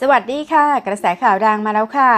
สวัสดีค่ะ กระแสข่าวดังมาแล้วค่ะ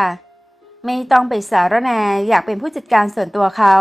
ไม่ต้องไปสารแนอยากเป็นผู้จัดการส่วนตัวเขา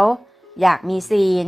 อยากมีซีน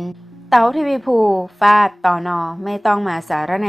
เต๋าทีวีภูฟาดต่อนอ ไม่ต้องมาสารแน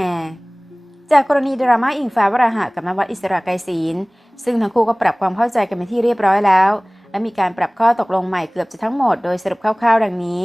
จากกรณีดราม่าอิงฟ้าวราหะกับนวัดอิสระไกรศีลซึ่งทั้งคู่ก็ปรับความเข้าใจกันเป็นที่เรียบร้อยแล้ว และมีการปรับข้อตกลงใหม่เกือบจะทั้งหมดโดยสรุปคร่าวๆ ดังนี้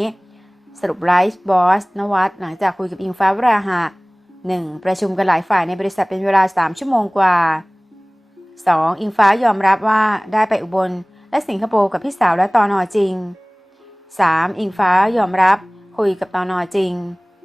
สรุปไลฟ์บอสนวัดหลังจากคุยกับอิงฟ้าวราหะ 1. ประชุมกันหลายฝ่ายในบริษัทเป็นเวลา 3 ชั่วโมงกว่า 2. อิงฟ้ายอมรับว่าได้ไปอุบล และสิงคโปร์กับพี่สาวและตอนอจริง 3. อิงฟ้ายอมรับ คุยกับตอนอจริง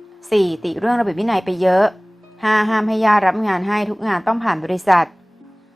4. ติเรื่องระเบียบวินัยไปเยอะ 5. ห้ามให้ญาติรับงานให้ทุกงานต้องผ่านบริษัท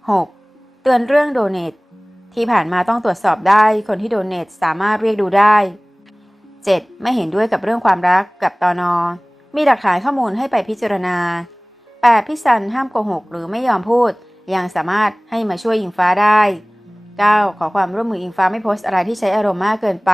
6. เตือนเรื่องโดเนทที่ผ่านมาต้องตรวจสอบได้คนที่โดเนทสามารถเรียกดูได้ 7. ไม่เห็นด้วยกับเรื่องความรักกับตอนอมีหลักฐานข้อมูลให้ไปพิจารณา 8. พี่ซันห้ามโกหกหรือไม่ยอมพูด ยังสามารถให้มาช่วยอิงฟ้าได้ 9. ขอความร่วมมืออิงฟ้าไม่โพสต์อะไรที่ใช้อารมณ์มากเกินไป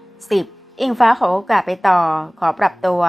10. อิงฟ้าขอโอกาสไปต่อ ขอปรับตัว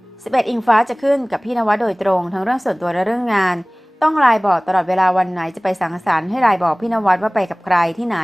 11. อิงฟ้าจะขึ้นกับพี่นวัดโดยตรง ทั้งเรื่องส่วนตัวและเรื่องงาน ต้องไลน์บอกตลอดเวลาวันไหนจะไปสังสรรค์ให้ไลน์บอกพี่นวัดว่าไปกับใครที่ไหน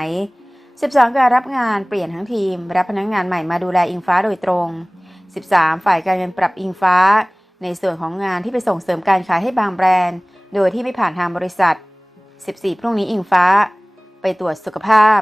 12. การรับงานเปลี่ยนทั้งทีม รับพนักงงานใหม่มาดูแลอิงฟ้าโดยตรง 13. ฝ่ายการเงินปรับอิงฟ้า ในส่วนของงานที่ไปส่งเสริมการขายให้บางแบรนด์ โดยที่ไม่ผ่านทางบริษัท 14 พรุ่งนี้อิงฟ้า ไปตรวจสุขภาพ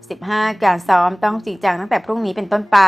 15 การซ้อมต้องจริงจังตั้งแต่พรุ่งนี้เป็นต้นไป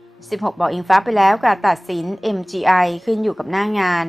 16 บอกอิงฟ้าไปแล้วการตัดสิน MGI ขึ้นอยู่กับหน้างาน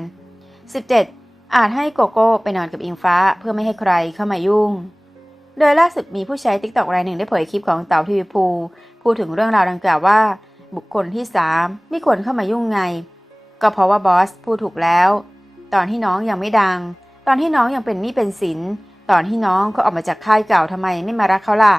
17 อาจให้โกโก้ไปนอนกับอิงฟ้าเพื่อไม่ให้ใครเข้ามายุ่ง โดยล่าสุดมีผู้ใช้ TikTok รายหนึ่งได้เผยคลิปของเต๋าทีวีภูพูดถึงเรื่องราวดังกล่าวว่า บุคคลที่ 3 ไม่ควรเข้ามายุ่งไง ก็เพราะว่าบอสพูดถูกแล้ว ตอนที่น้องยังไม่ดัง ตอนที่น้องยังเป็นหนี้เป็นสิน ตอนที่น้องเขาออกมาจากค่ายเก่าทำไมไม่มารักเขาล่ะ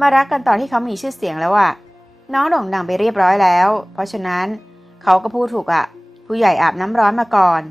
มารักกันตอนที่เขามีชื่อเสียงแล้วอะน้องโด่งดังไปเรียบร้อยแล้ว เพราะฉะนั้นเขาก็พูดถูกอะผู้ใหญ่อาบน้ำร้อนมาก่อน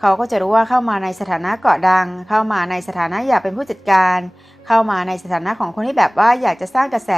เขาก็จะรู้ว่าเข้ามาในสถานะเกาะดัง เข้ามาในสถานะอยากเป็นผู้จัดการ เข้ามาในสถานะของคนที่แบบว่าอยากจะสร้างกระแส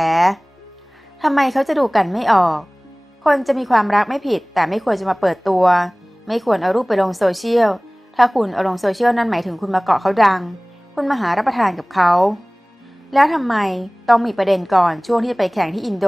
ทำไมเขาจะดูกันไม่ออก คนจะมีความรักไม่ผิด แต่ไม่ควรจะมาเปิดตัว ไม่ควรเอารูปไปลงโซเชียล ถ้าคุณเอาลงโซเชียลนั่นหมายถึงคุณมาเกาะเขาดัง คุณมาหารับประทานกับเขา แล้วทำไมต้องมีประเด็นก่อนช่วงที่จะไปแข่งที่อินโด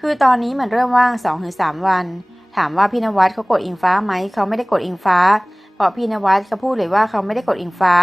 คือตอนนี้มันเริ่มว่าง 2-3 วัน ถามว่าพี่นวัดเขากดอิงฟ้าไหม เขาไม่ได้กดอิงฟ้า เพราะพี่นวัดเขาพูดเลยว่าเขาไม่ได้กดอิงฟ้า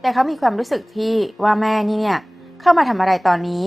แต่เขามีความรู้สึกที่ว่าแม่นี่เนี่ยเข้ามาทำอะไรตอนนี้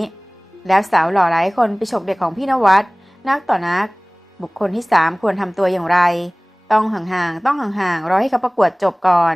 แล้วสาวหล่อหลายคนไปฉกเด็กของพี่นวัดนักต่อนัก บุคคลที่ 3 ควรทำตัวอย่างไร ต้องห่างๆ ต้องห่างๆ รอให้เขาประกวดจบก่อน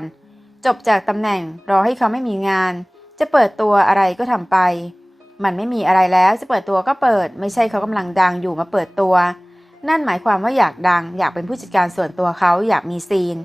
จบจากตำแหน่ง รอให้เขาไม่มีงาน จะเปิดตัวอะไรก็ทำไป มันไม่มีอะไรแล้วจะเปิดตัวก็เปิด ไม่ใช่เขากำลังดังอยู่มาเปิดตัว นั่นหมายความว่าอยากดัง อยากเป็นผู้จัดการส่วนตัวเขาอยากมีซีน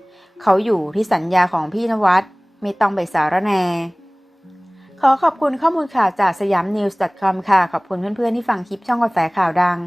เขาอยู่ที่สัญญาของพี่นวัดไม่ต้องไปสารแน ขอขอบคุณข้อมูลข่าวจากสยาม news com ค่ะ ขอบคุณเพื่อนๆที่ฟังคลิปช่องกาแฟข่าวดัง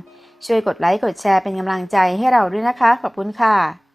ช่วยกดไลค์กดแชร์เป็นกำลังใจให้เราด้วยนะคะ ขอบคุณค่ะ